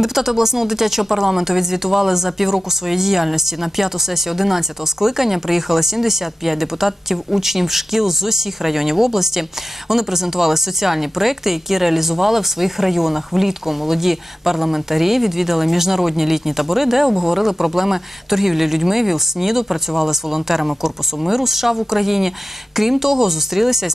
Депутати обласного дитячого парламенту відзвітували за півроку своєї діяльності. На п'яту сесію 11-го скликання приїхали 75 депутатів учнів шкіл з усіх районів області. Вони презентували соціальні проекти, які реалізували в своїх районах. Влітку молоді парламентарі відвідали міжнародні літні табори, де обговорили проблеми торгівлі людьми, ВІЛ-СНІДу, працювали з волонтерами Корпусу миру США в Україні. Крім того, зустрілися із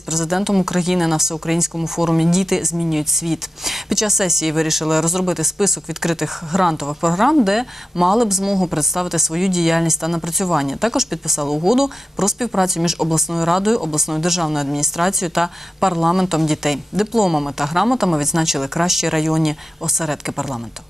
президентом України на всеукраїнському форумі Діти змінюють світ. Під час сесії вирішили розробити список відкритих грантових програм, де мали б змогу представити свою діяльність та напрацювання. Також підписали угоду про співпрацю між обласною радою, обласною державною адміністрацією та парламентом дітей. Дипломами та грамотами відзначили кращі районні осередки парламенту.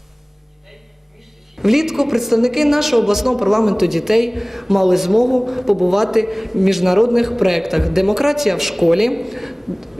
Влітку представники нашого обласного парламенту дітей мали змогу побувати в міжнародних проєктах Демократія в школі,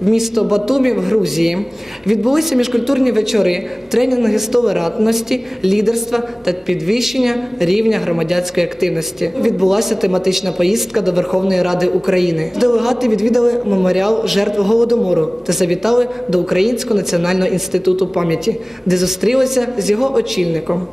місто Батумі в Грузії. Відбулися міжкультурні вечори, тренінги з толерантності, лідерства та підвищення рівня громадянської активності. Відбулася тематична поїздка до Верховної Ради України. Делегати відвідали меморіал жертв голодомору та завітали до Українського національного інституту пам'яті, де зустрілися з його очільником.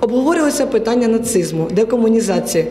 Обговорювалися питання нацизму, декомунізації